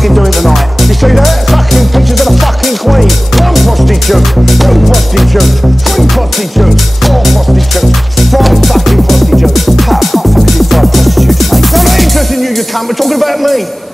fucking doing tonight? You see that? Fucking pictures of the fucking Queen. One prostitute, two prostitutes, three prostitutes, four prostitutes, five fucking prostitutes. Ha, fucking five prostitutes, mate. I'm not interested in you, you cunt. We're talking about me.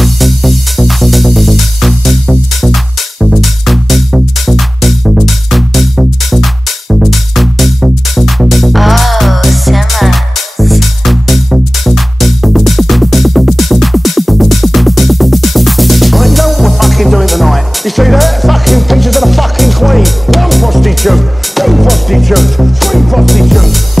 You see that? Fucking pictures of the fucking Queen. One prostitute, two prostitutes, three prostitutes,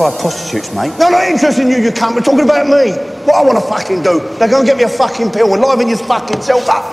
five prostitutes, mate. No, I'm not interested in you, you cunt. We're talking about me. What I want to fucking do. Now go and get me a fucking pill and liven your fucking self up.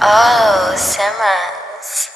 Oh, Simmonz.